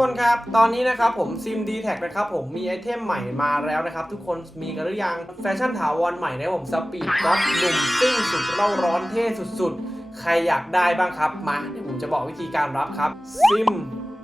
คนครับ ตอนนี้นะครับผมซิมดีแท็นะครับผมมีไอเทมใหม่มาแล้วนะครับ ทุกคนมีกันหรือยังแฟชั่นถาวรใหม่นะผมสปีดก็อตหนุ่มซิ่งสุดเร่าร้อนเท่สุดๆ ใครอยากได้บ้างครับ มาเดี๋ยวผมจะบอกวิธีการรับครับซิม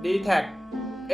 ดีแท็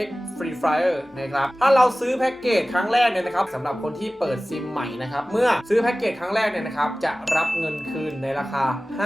X Free Flyer นะครับ ถ้าเราซื้อแพ็กเกจครั้งแรกเนี่ยนะครับสำหรับคนที่เปิดซิมใหม่นะครับ เมื่อซื้อแพ็กเกจครั้งแรกเนี่ยนะครับ จะรับเงินคืนในราค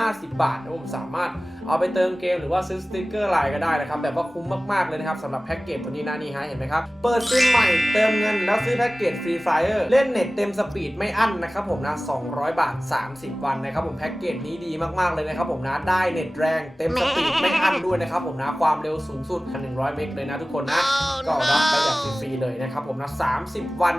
า 50 บาทนะผมสามารถ เอาไปเติมเกมหรือว่าซื้อสติกเกอร์ไลน์ก็ได้นะครับแบบว่าคุ้มมากๆเลยนะครับสำหรับแพ็กเกจตัวนี้นะนี่ฮะเห็นไหมครับเปิดซิมใหม่เติมเงินแล้วซื้อแพ็กเกจ Free Flyer เล่นเน็ตเต็มสปีดไม่อั้นนะครับผมนะ200 บาท 30 วันนะครับผมแพ็กเกจนี้ดีมากๆเลยนะครับผมนะได้เน็ตแรงเต็มสปีดไม่อั้นด้วยนะครับผมนะความเร็วสูงสุด 100 เมกเลยนะทุกคนนะก็รับไปแบบฟรีๆเลยนะครับผมนะ30 วัน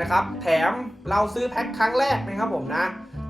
นะครับแถมเราซื้อแพ็คครั้งแรกนะครับผมนะ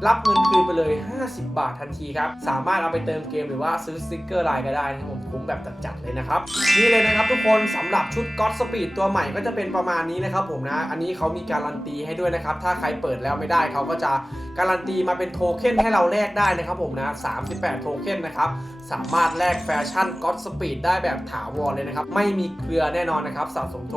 รับเงินคืนไปเลย 50 บาททันทีครับ สามารถเอาไปเติมเกมหรือว่าซื้อสติกเกอร์ไลน์ก็ได้นะครับผมคุ้มแบบจัดๆเลยนะครับ นี่เลยนะครับทุกคนสำหรับชุด God Speed ตัวใหม่ก็จะเป็นประมาณนี้นะครับผมนะ อันนี้เขามีการันตีให้ด้วยนะครับ ถ้าใครเปิดแล้วไม่ได้เขาก็จะการันตีมาเป็นโทเค็นให้เราแลกได้นะครับผมนะ 38 โทเค็นนะครับ สามารถแลกแฟชั่น God Speed ได้แบบถาวรเลยนะครับ ไม่มีเครือแน่นอนนะครับ สะสมโท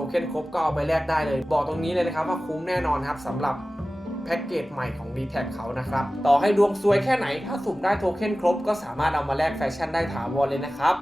เค็นครบก็เอาไปแลกได้เลย บอกตรงนี้เลยนะครับว่าคุ้มแน่นอนครับสำหรับ แพ็กเกจใหม่ของ d t แทเขานะครับ ต่อให้ดวงซวยแค่ไหน ถ้าสุ่มได้โทเค็นครบก็สามารถเอามาแลกแฟชั่นได้ถาวรเลยนะครับ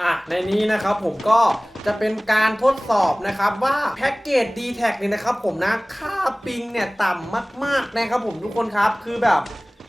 อะในนี้นะครับผมก็จะเป็นการทดสอบนะครับว่าแพ็กเกจ d t แทเนี่ยนะครับผมนะค่าปิงเนี่ยต่ำมากๆนะครับผมทุกคนครับคือแบบ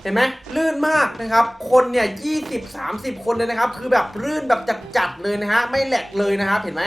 เห็นไหมลื่นมากนะครับ คนเนี่ย20 30คนเลยนะครับ คือแบบลื่นแบบจัดๆเลยนะฮะ ไม่แหลกเลยนะครับ เห็นไหม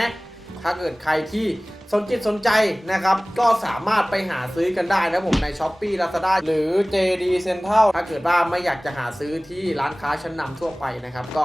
ถ้าเกิดใครที่ สนจิตสนใจนะครับ ก็สามารถไปหาซื้อกันได้นะผมใน s h อ p e e Lazada หรือ JD Central ถ้าเกิดว่าไม่อยากจะหาซื้อที่ร้านค้าชั้นนำทั่วไปนะครับ ก็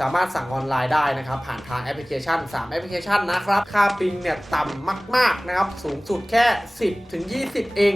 สามารถสั่งออนไลน์ได้นะครับ ผ่านทางแอปพลิเคชัน 3 แอปพลิเคชันนะครับ ค่าปิงเนี่ยต่ำมาก ๆ นะครับ สูงสุดแค่ 10 ถึง 20 เอง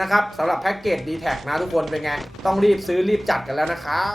นะครับสำหรับแพ็กเกจ d t แทนะทุกคนเป็นไง ต้องรีบซื้อรีบจัดกันแล้วนะครับ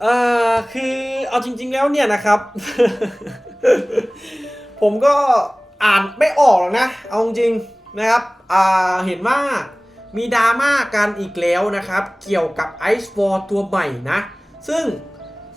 เอ่อคือเอาจริง ๆแล้วเนี่ยนะครับ ผมก็ อ่านไม่ออกหรอกนะ เอาจริงนะครับเห็นว่ามีดราม่ากันอีกแล้วนะครับ เกี่ยวกับ Ice War ตัวใหม่นะ ซึ่ง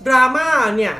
ดราม่าเนี่ย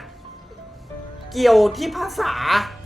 เกี่ยวที่ภาษา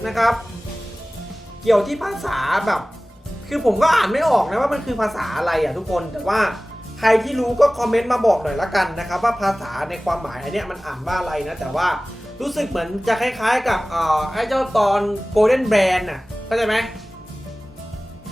นะครับ เกี่ยวที่ภาษาแบบ คือผมก็อ่านไม่ออกนะว่ามันคือภาษาอะไรอะทุกคนแต่ว่าใครที่รู้ก็คอมเมนต์มาบอกหน่อยละกันนะครับ ว่าภาษาในความหมายอันเนี้ยมันอ่านว่าอะไรนะ แต่ว่ารู้สึกเหมือนจะคล้ายๆกับไอ้เจ้าตอน Golden Brand น่ะ เข้าใจไหม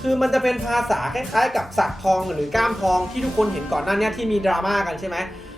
คือมันจะเป็นภาษาคล้ายๆ กับสักทองหรือก้ามทองที่ทุกคนเห็นก่อนหน้านี้ที่มีดราม่ากันใช่ไหม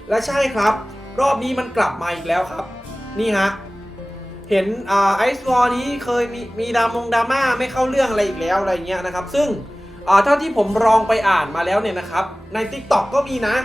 และใช่ครับ รอบนี้มันกลับมาอีกแล้วครับ นี่ฮะเห็นไอซ์วอร์นี้เคยมีมีดรามงดราม่าไม่เข้าเรื่องอะไรอีกแล้วอะไรเงี้ยนะครับ ซึ่งอ่าเท่าที่ผมลองไปอ่านมาแล้วเนี่ยนะครับ ใน Tik t o อกก็มีนะ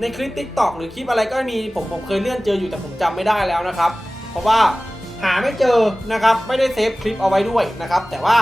ในคลิป Tik t o อกหรือคลิปอะไรก็มีผมผมเคยเลื่อนเจออยู่แต่ผมจำไม่ได้แล้วนะครับ เพราะว่า หาไม่เจอนะครับ ไม่ได้เซฟคลิปเอาไว้ด้วยนะครับ แต่ว่า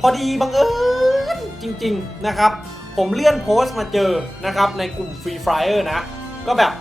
พอดีบังเอิญจริง ๆนะครับ ผมเลื่อนโพสต์มาเจอนะครับ ในกลุ่ม Free Flyer นะ ก็แบบ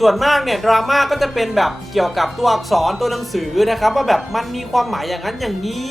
ส่วนมากเนี่ยดราม่าก็จะเป็นแบบเกี่ยวกับตัวอักษรตัวหนังสือนะครับ ว่าแบบมันมีความหมายอย่างนั้นอย่างนี้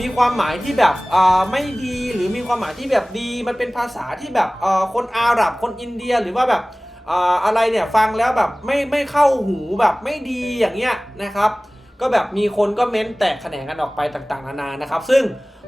มีความหมายที่แบบอ่าไม่ดีหรือมีความหมายที่แบบดี มันเป็นภาษาที่แบบอ่าคนอาหรับคนอินเดียหรือว่าแบบอ่าอะไรเนี่ยฟังแล้วแบบไม่ไม่เข้าหูแบบไม่ดีอย่างเงี้ยนะครับ ก็แบบมีคนก็เม้นแตกแขนงกันออกไปต่างๆ นานานะครับ ซึ่ง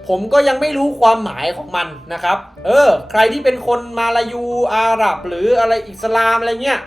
ผมก็ยังไม่รู้ความหมายของมันนะครับ เออ ใครที่เป็นคนมาลายูอาหรับ หรืออะไรอิสลามอะไรเงี้ย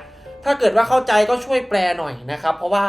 ถ้าเกิดว่าเข้าใจก็ช่วยแปลหน่อยนะครับ เพราะว่า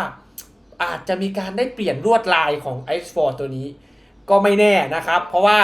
อาจจะมีการได้เปลี่ยนลวดลายของ Ice 4ตัวนี้ ก็ไม่แน่นะครับ เพราะว่า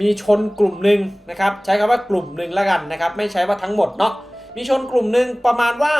มีชนกลุ่มหนึ่งนะครับ ใช้คำว่ากลุ่มหนึ่งแล้วกันนะครับ ไม่ใช้ว่าทั้งหมดเนาะ มีชนกลุ่มหนึ่งประมาณว่า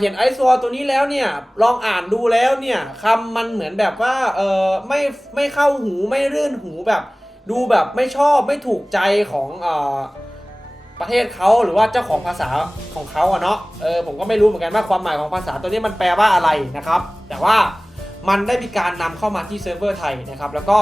เห็นไอซ์วอตัวนี้แล้วเนี่ยลองอ่านดูแล้วเนี่ยคำมันเหมือนแบบว่าเออไม่ไม่เข้าหูไม่รื่นหูแบบ ดูแบบไม่ชอบไม่ถูกใจของอประเทศเขาหรือว่าเจ้าของภาษาของเขาอะเนาะเออผมก็ไม่รู้เหมือนกันว่าความหมายของภาษาตัวนี้มันแปลว่าอะไรนะครับ แต่ว่ามันได้มีการนำเข้ามาที่เซิร์ฟเวอร์ไทยนะครับ แล้วก็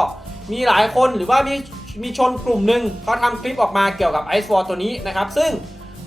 มีหลายคนหรือว่ามีมีชนกลุ่มหนึ่งเขาทำคลิปออกมาเกี่ยวกับ Ice War ตัวนี้นะครับ ซึ่ง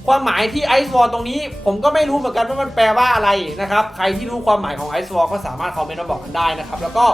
ความหมายที่ Ice War ตรงนี้ ผมก็ไม่รู้เหมือนกันว่ามันแปลว่าอะไรนะครับ ใครที่รู้ความหมายของ Ice War ก็สามารถคอมเมนต์มาบอกกันได้นะครับ แล้วก็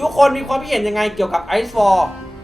ทุกคนมีความคิดเห็นยังไงเกี่ยวกับ Ice War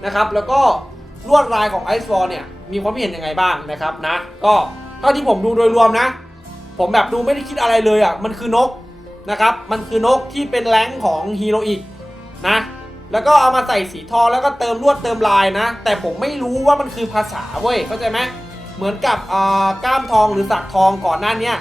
นะครับ แล้วก็ลวดลายของ Ice War เนี่ยมีความคิดเห็นยังไงบ้างนะครับนะ ก็เท่าที่ผมดูโดยรวมนะ ผมแบบดูไม่ได้คิดอะไรเลยอะ มันคือนกนะครับ มันคือนกที่เป็นแรงของฮีโรอีกนะ แล้วก็เอามาใส่สีทองแล้วก็เติมลวดเติมลายนะ แต่ผมไม่รู้ว่ามันคือภาษาเว้ยเข้าใจไหม เหมือนกับอ่าก้ามทองหรือสักทองก่อนหน้าเนี้ย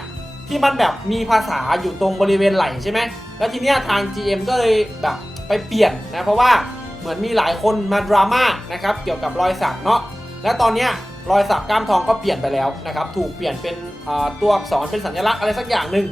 ที่มันแบบมีภาษาอยู่ตรงบริเวณไหล่ใช่ไหมแล้วทีเนี้ยทาง GM ก็เลยแบบไปเปลี่ยนนะเพราะว่าเหมือนมีหลายคนมาดราม่านะครับเกี่ยวกับรอยสักเนาะและตอนเนี้ยรอยสักก้ามทองก็เปลี่ยนไปแล้วนะครับถูกเปลี่ยนเป็นอ่าตัวอักษรเป็นสัญลักษณ์อะไรสักอย่างหนึ่ง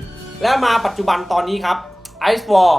แล้วมาปัจจุบันตอนนี้ครับ Ice War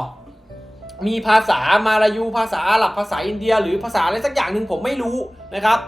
มีภาษามาลายูภาษาอาหรับภาษาอินเดีย หรือภาษาอะไรสักอย่างหนึ่งผมไม่รู้นะครับ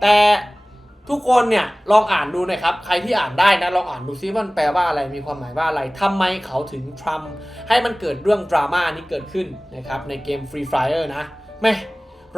แต่ ทุกคนเนี่ยลองอ่านดูนะครับใครที่อ่านได้นะลองอ่านดูซิมันแปลว่าอะไรมีความหมายว่าอะไรทำไมเขาถึงทำให้มันเกิดเรื่องดราม่านี้เกิดขึ้นนะครับในเกม Free Fire นะแม่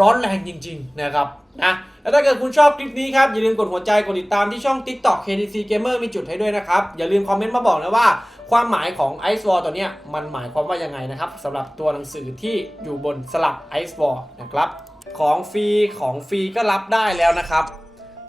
ร้อนแรงจริง ๆ นะครับนะแล้วถ้าเกิดคุณชอบคลิปนี้ครับ อย่าลืมกดหัวใจกดติดตามที่ช่อง TikTok KDC Gamer มีจุดให้ด้วยนะครับ อย่าลืมคอมเมนต์มาบอกนะว่า ความหมายของ Ice Wall ตัวเนี้ยมันหมายความว่ายังไงนะครับสำหรับตัวหนังสือที่อยู่บนสลัก Ice Wall นะครับของฟรีของฟรีก็รับได้แล้วนะครับ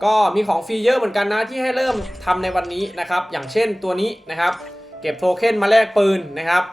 ก็มีของฟรีเยอะเหมือนกันนะที่ให้เริ่มทำในวันนี้นะครับ อย่างเช่นตัวนี้นะครับ เก็บโทเค็นมาแลกปืนนะครับ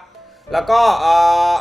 แล้วก็เอ่อ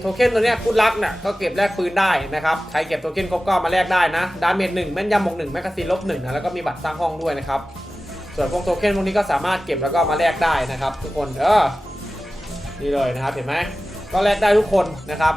โทเค็นตัวนี้กุดลักเนี่ยก็เก็บแลกปืนได้นะครับใครเก็บโทเค็นครบก็มาแลกได้นะดาเมจหนึ่งแม่นยำบวกหนึ่งแมกกาซีนลบหนึ่งนะแล้วก็มีบัตรสร้างห้องด้วยนะครับ ส่วนพวกโทเค็นพวกนี้ก็สามารถเก็บแล้วก็มาแลกได้นะครับ ทุกคนเออนี่เลยนะครับเห็นไหมก็แลกได้ทุกคนนะครับ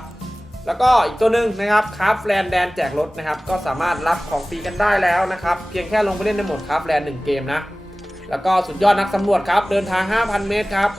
แล้วก็อีกตัวหนึ่งนะครับคราฟแลนแดนแจกรถนะครับ ก็สามารถรับของฟรีกันได้แล้วนะครับ เพียงแค่ลงไปเล่นในโหมดคราฟแลนหนึ่งเกมนะ แล้วก็สุดยอดนักสำรวจครับ เดินทาง 5,000 เมตรครับ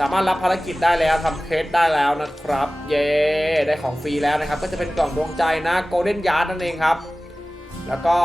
สามารถรับภารกิจได้แล้วทำเคสได้แล้วนะครับ เย้ได้ของฟรีแล้วนะครับ ก็จะเป็นกล่องดวงใจนะโกลเด้นยาร์ดนั่นเองครับ แล้วก็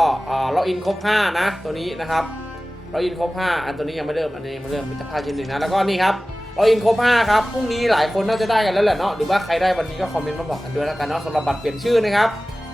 ล็อกอินครบ 5 นะ ตัวนี้นะครับล็อกอินครบ 5 อันตัวนี้ยังไม่เริ่มอันนี้ยังไม่เริ่มมิตรภาพชิ้นหนึ่งนะแล้วก็นี่ครับ อกอินครบ5ครับพรุ่งนี้หลายคนน่าจะได้กันแล้วแหละเนาะหรือว่าใครได้วันนี้ก็คอมเมนต์มาบอกกันด้วยแล้วกันเนาะสำหรับบัตรเปลี่ยนชื่อนะครับ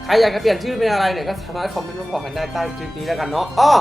ใครอยากจะเปลี่ยนชื่อเป็นอะไรเนี่ยก็สามารถคอมเมนต์มาบอกกันได้ใต้คลิปนี้แล้วกันเนาะอ้อ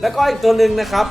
แล้วก็อีกตัวหนึ่งนะครับ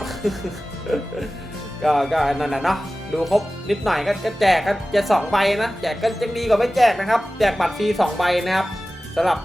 ก็ก็นั่นน่ะเนาะดูครบนิดหน่อยก็ก็แจกก็จะสองใบนะแจกก็ยังดีกว่าไม่แจกนะครับ แจกบัตรฟรีสองใบนะครับสำหรับ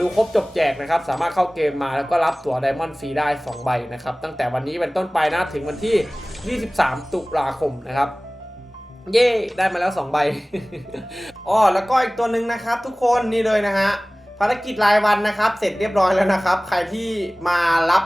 ดูครบจบแจกนะครับ สามารถเข้าเกมมาแล้วก็รับตั๋วไดมอนด์ฟรีได้สองใบนะครับ ตั้งแต่วันนี้เป็นต้นไปนะถึงวันที่ 23 ตุลาคมนะครับ เย่ได้มาแล้ว 2 ใบอ๋อแล้วก็อีกตัวหนึ่งนะครับ ทุกคนนี่เลยนะฮะภารกิจรายวันนะครับ เสร็จเรียบร้อยแล้วนะครับ ใครที่มารับ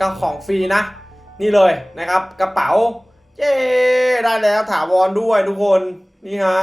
กระของฟรีนะ นี่เลยนะครับ กระเป๋าเย้ได้แล้วถาวรด้วยทุกคนนี่ฮะ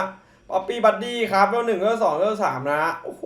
ป๊อปปี้บัดดี้ครับเวลหนึ่งเวลสองเวลสามนะโอ้โห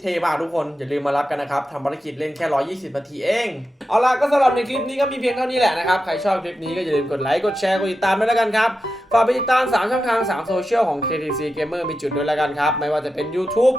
เทมากทุกคน อย่าลืมมารับกันนะครับทำภารกิจเล่นแค่ 120 นาทีเอง เอาล่ะก็สำหรับในคลิปนี้ก็มีเพียงเท่านี้แหละนะครับ ใครชอบคลิปนี้ก็อย่าลืมกดไลค์กดแชร์กดติดตามด้วยแล้วกันครับ ฝากไปติดตาม 3 ช่องทาง 3 โซเชียลของ KTC Gamer มีจุดด้วยแล้วกันครับ ไม่ว่าจะเป็น YouTube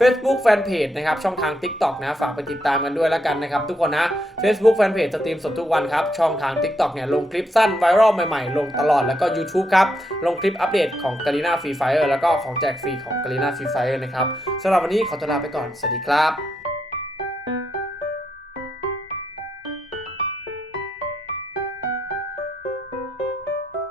Facebook Fanpage นะครับ ช่องทาง TikTok นะ ฝากไปติดตามกันด้วยแล้วกันนะครับ ทุกคนนะ Facebook Fanpage สตรีมสดทุกวันครับ ช่องทาง TikTok เนี่ย ลงคลิปสั้นไวรัลใหม่ๆ ลงตลอดแล้วก็ YouTube ครับ ลงคลิปอัปเดตของ g a r i n a Free Fire แล้วก็ของแจกฟรีของ g a r i n a Free Fire นะครับสำหรับวันนี้ขอตัวลาไปก่อนสวัสดีครับ